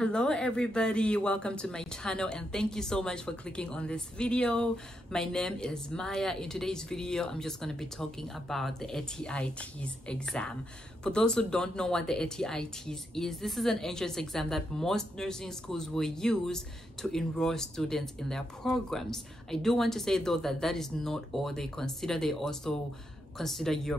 hello everybody. Welcome to my channel and thank you so much for clicking on this video. My name is maya. In today's video i'm just going to be talking about the ATI TEAS exam. For those who don't know what the ATI TEAS is this is an entrance exam that most nursing schools will use to enroll students in their programs. I do want to say though that that is not all. They consider they also consider your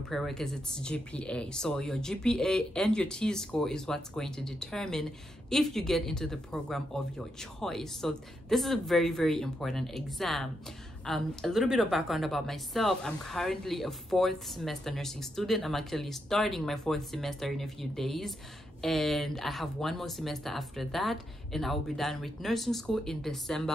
prerequisites GPA. So your GPA and your TEAS score is what's going to determine if you get into the program of your choice. So this is a very, very important exam. Um, a little bit of background about myself. I'm currently a fourth semester nursing student. I'm actually starting my fourth semester in a few days and I have one more semester after that and I will be done with nursing school in December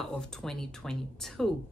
of 2022.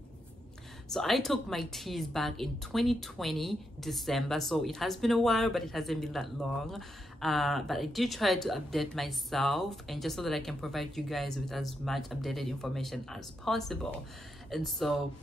So I took my TEAS back in 2020 December. So it has been a while, but it hasn't been that long. Uh, but I did try to update myself and just so that I can provide you guys with as much updated information as possible. And so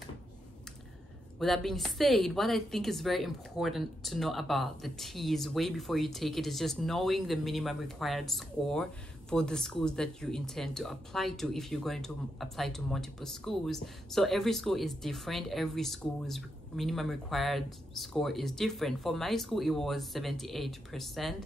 with that being said, what I think is very important to know about the TEAS way before you take it is just knowing the minimum required score for the schools that you intend to apply to if you're going to apply to multiple schools. So every school is different. Every school's minimum required score is different. For my school, it was 78%.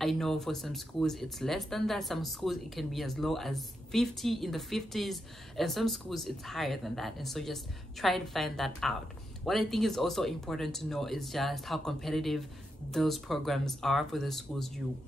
I know for some schools it's less than that. Some schools it can be as low as 50 in the 50s, and some schools it's higher than that. And so just try to find that out. What I think is also important to know is just how competitive those programs are for the schools you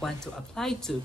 want to apply to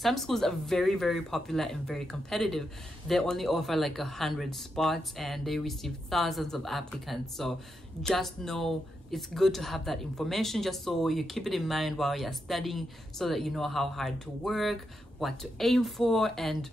some schools are very very popular and very competitive. They only offer like a hundred spots and they receive thousands of applicants. So just know it's good to have that information just so you keep it in mind while you're studying so that you know how hard to work what to aim for and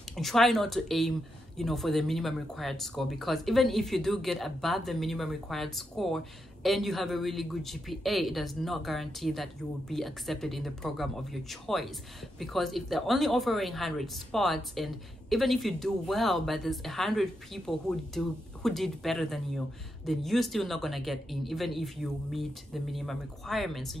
try not to aim you know for the minimum required score because even if you do get above the minimum required score and you have a really good GPA, it does not guarantee that you will be accepted in the program of your choice. Because if they're only offering 100 spots, and even if you do well, but there's 100 people who do who did better than you, then you're still not gonna get in, even if you meet the minimum requirements. So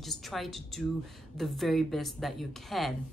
just try to do the very best that you can.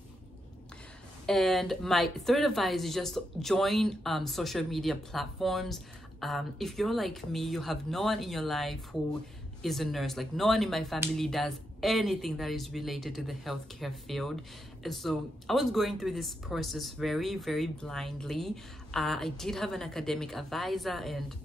And my third advice is just join um, social media platforms. Um, if you're like me, you have no one in your life who is a nurse. Like no one in my family does anything that is related to the healthcare field. And so I was going through this process very, very blindly. Uh, I did have an academic advisor and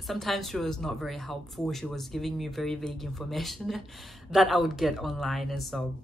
sometimes she was not very helpful. She was giving me very vague information that I would get online. And so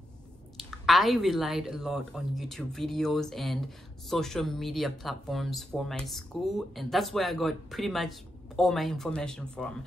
I relied a lot on YouTube videos and social media platforms for my school. And that's where I got pretty much all my information from.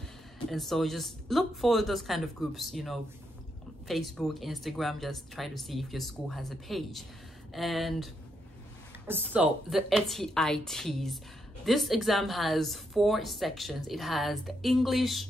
And so just look for those kind of groups you know facebook instagram just try to see if your school has a page. And so the ATI TEAS this exam has four sections. It has the english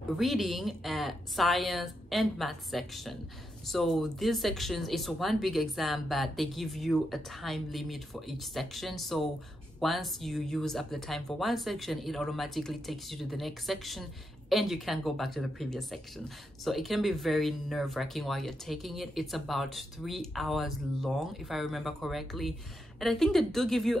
reading uh, science and math section so these sections it's one big exam but they give you a time limit for each section. So once you use up the time for one section it automatically takes you to the next section and you can go back to the previous section. So it can be very nerve-wracking while you're taking it. It's about three hours long if i remember correctly. And i think they do give you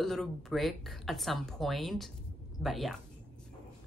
a little break at some point but yeah.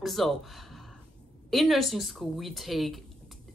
So in nursing school we take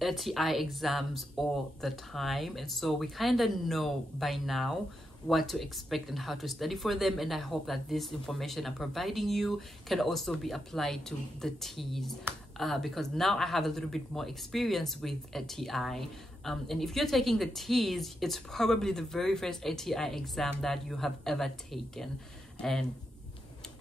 TI exams all the time and so we kind of know by now what to expect and how to study for them and i hope that this information i'm providing you can also be applied to the TEAS uh, because now I have a little bit more experience with ATI. Um, and if you're taking the TEAS, it's probably the very first ATI exam that you have ever taken. And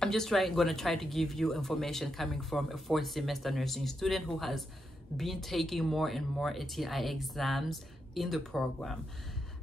I'm just trying, going to try to give you information coming from a fourth semester nursing student who has been taking more and more ATI exams in the program.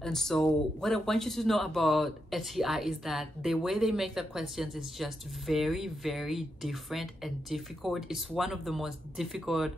And so what I want you to know about ATI is that the way they make the questions is just very, very different and difficult. It's one of the most difficult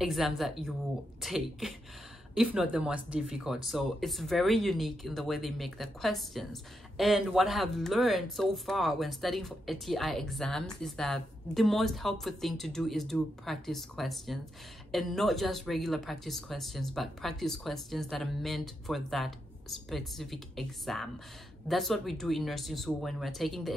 exams that you take. if not the most difficult. So it's very unique in the way they make the questions. And what I have learned so far when studying for ATI exams is that the most helpful thing to do is do practice questions and not just regular practice questions, but practice questions that are meant for that specific exam. That's what we do in nursing school when we're taking the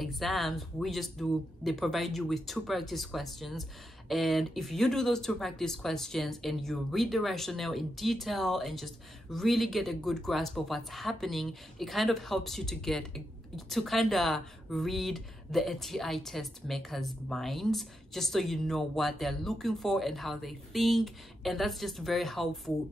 exams. We just do, they provide you with two practice questions and if you do those two practice questions and you read the rationale in detail and just really get a good grasp of what's happening, it kind of helps you to get a, to kind of read the ATI test makers' minds, just so you know what they're looking for and how they think. And that's just very helpful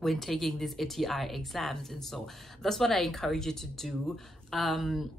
when taking these ATI exams. And so that's what I encourage you to do. Um,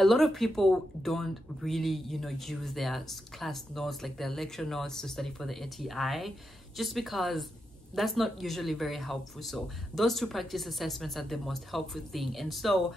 a lot of people don't really you know use their class notes like their lecture notes to study for the ATI just because that's not usually very helpful. So those two practice assessments are the most helpful thing. And so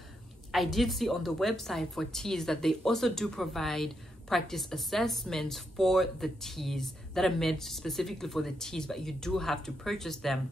I did see on the website for TEAS that they also do provide practice assessments for the TEAS that are meant specifically for the TEAS but you do have to purchase them.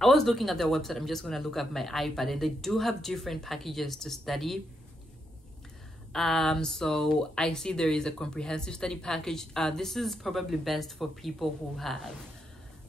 I was looking at their website. I'm just going to look up my iPad and they do have different packages to study um so i see there is a comprehensive study package. Uh this is probably best for people who have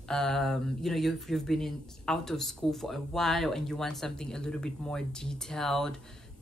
um you know you've, you've been in out of school for a while and you want something a little bit more detailed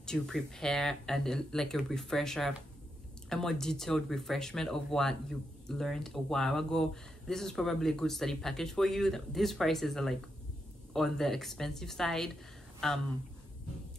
to prepare and uh, like a refresher a more detailed refreshment of what you learned a while ago. This is probably a good study package for you. These prices are like on the expensive side. Um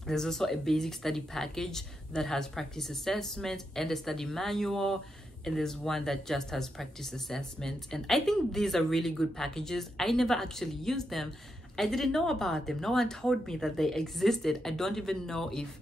there's also a basic study package that has practice assessment and a study manual. And there's one that just has practice assessment. And I think these are really good packages. I never actually used them. I didn't know about them. No one told me that they existed. I don't even know if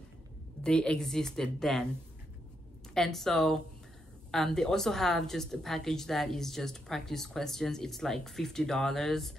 they existed then. And so um, they also have just a package that is just practice questions. It's like $50.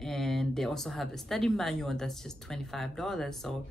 And they also have a study manual that's just $25. So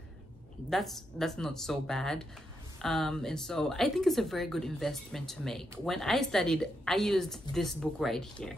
that's that's not so bad um, and so i think it's a very good investment to make when i studied i used this book right here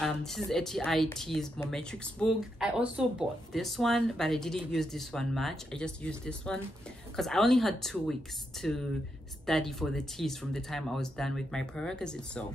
um, this is ATIT's Mometrix book. I also bought this one, but I didn't use this one much. I just used this one because I only had two weeks to study for the TEAS from the time I was done with my prerequisites. So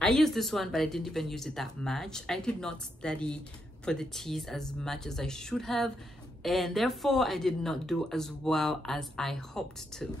I used this one, but I didn't even use it that much. I did not study for the TEAS as much as I should have and therefore I did not do as well as I hoped to.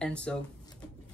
And so,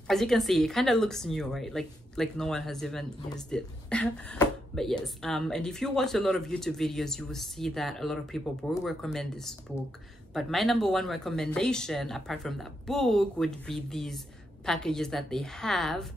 as you can see, it kind of looks new, right? Like like no one has even used it. but yes, um, and if you watch a lot of YouTube videos, you will see that a lot of people will recommend this book. But my number one recommendation, apart from that book, would be these packages that they have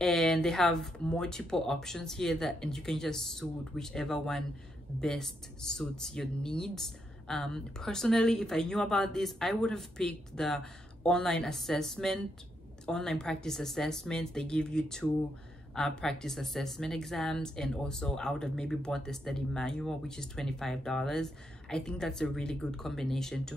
and they have multiple options here that and you can just suit whichever one best suits your needs um, personally if i knew about this i would have picked the online assessment online practice assessments. They give you two uh, practice assessment exams and also i would have maybe bought the study manual which is $25 i think that's a really good combination to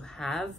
have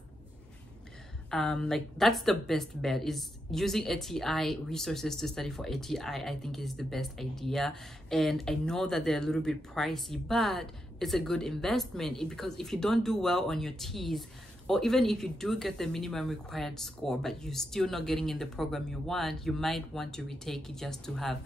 um like that's the best bet is using ATI resources to study for ATI I think is the best idea. And I know that they're a little bit pricey but it's a good investment because if you don't do well on your TEAS or even if you do get the minimum required score but you're still not getting in the program you want you might want to retake it just to have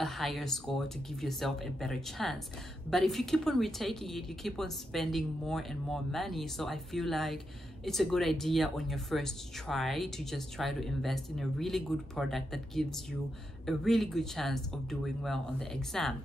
a higher score to give yourself a better chance. But if you keep on retaking it you keep on spending more and more money so i feel like it's a good idea on your first try to just try to invest in a really good product that gives you a really good chance of doing well on the exam.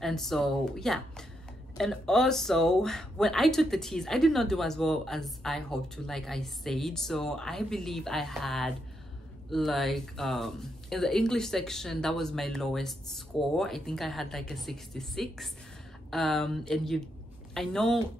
And so yeah. And also when i took the TEAS i did not do as well as i hoped to like i said. So i believe i had like um in the english section that was my lowest score. I think i had like a 66 um and you i know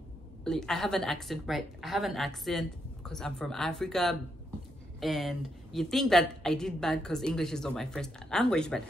like i have an accent right i have an accent because i'm from africa and you think that i did bad because english is not my first language but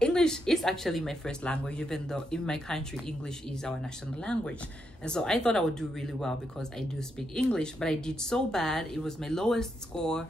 English is actually my first language, even though in my country, English is our national language. And so I thought I would do really well because I do speak English, but I did so bad. It was my lowest score.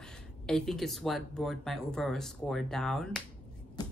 I think it's what brought my overall score down.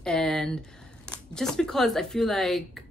And just because I feel like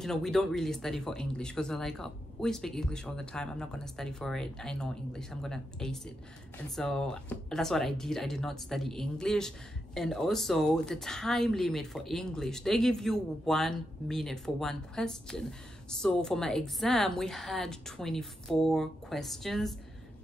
you know we don't really study for english because they're like oh we speak english all the time. I'm not going to study for it. I know english. I'm going to ace it. And so that's what i did. I did not study english. And also the time limit for english they give you one minute for one question. So for my exam we had 24 questions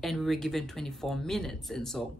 and we were given 24 minutes. And so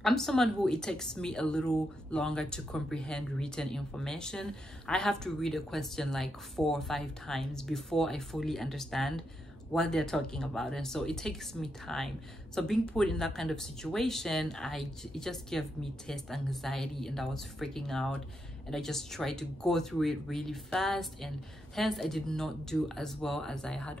I'm someone who it takes me a little longer to comprehend written information. I have to read a question like four or five times before I fully understand what they're talking about and so it takes me time so being put in that kind of situation i it just gave me test anxiety and i was freaking out and i just tried to go through it really fast and hence i did not do as well as i had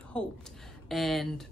hoped and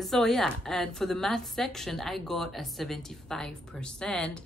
so yeah and for the math section i got a 75 percent.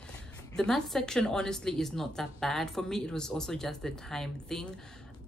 The math section honestly is not that bad. For me it was also just the time thing.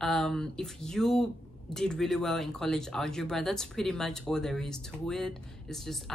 Um if you did really well in college algebra that's pretty much all there is to it. It's just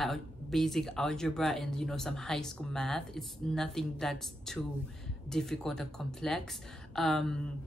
basic algebra and you know some high school math. It's nothing that's too difficult or complex. Um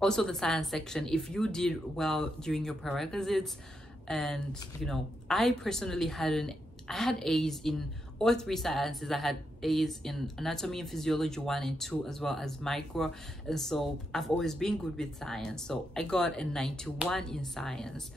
also the science section if you did well during your prerequisites and you know i personally had an i had a's in all three sciences. I had a's in anatomy and physiology one and two as well as micro. And so i've always been good with science. So i got a 91 in science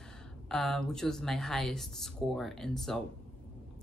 uh, which was my highest score. And so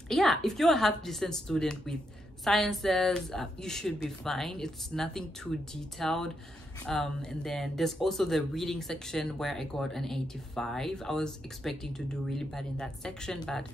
yeah if you're a half decent student with sciences uh, you should be fine. It's nothing too detailed um, and then there's also the reading section where I got an 85 I was expecting to do really bad in that section but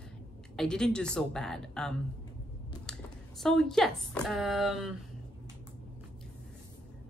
I didn't do so bad. Um, so yes um,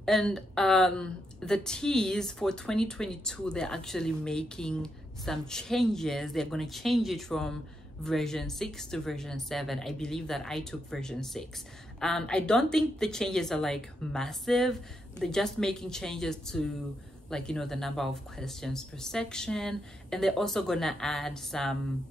and um, the TEAS for 2022 they're actually making some changes. They're going to change it from version 6 to version 7 I believe that I took version 6 um, I don't think the changes are like massive. They're just making changes to like you know the number of questions per section. And they're also gonna add some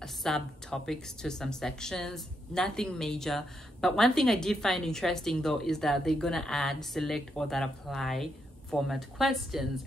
uh, subtopics to some sections. Nothing major. But one thing i did find interesting though is that they're gonna add select or that apply format questions.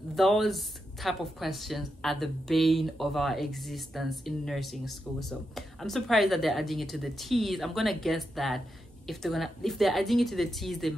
Those type of questions are the bane of our existence in nursing school. So i'm surprised that they're adding it to the TEAS. I'm gonna guess that if they're gonna if they're adding it to the TEAS they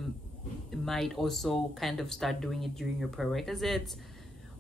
might also kind of start doing it during your prerequisites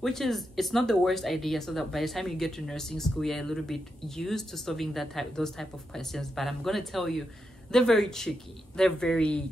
which is it's not the worst idea. So that by the time you get to nursing school you're a little bit used to solving that type those type of questions. But i'm gonna tell you they're very tricky. They're very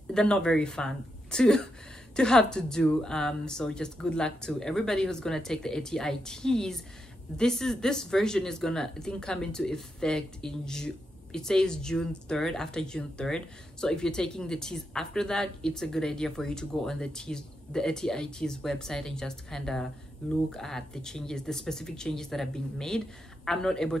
they're not very fun to to have to do um so just good luck to everybody who's gonna take the ATI TEAS this is this version is gonna i think come into effect in june it says June 3rd after June 3rd. So if you're taking the TEAS after that, it's a good idea for you to go on the TEAS the ATI TEAS website and just kind of look at the changes, the specific changes that are being made. I'm not able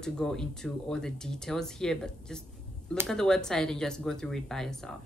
to go into all the details here, but just look at the website and just go through it by yourself.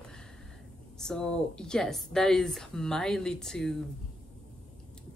So yes, that is my little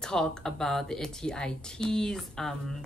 talk about the ATI TEAS. Um,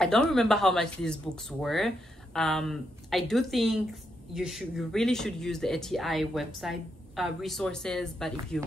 I don't remember how much these books were. Um, I do think you should you really should use the ATI website uh, resources, but if you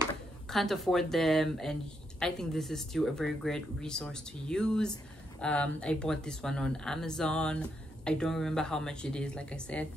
can't afford them, and I think this is still a very great resource to use. Um, I bought this one on Amazon. I don't remember how much it is, like I said.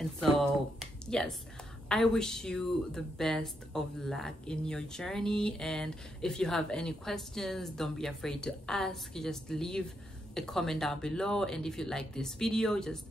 And so, yes, I wish you the best of luck in your journey. And if you have any questions, don't be afraid to ask. Just leave a comment down below. And if you like this video, just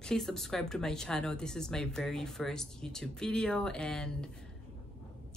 please subscribe to my channel this is my very first youtube video and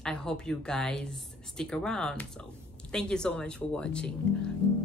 i hope you guys stick around so thank you so much for watching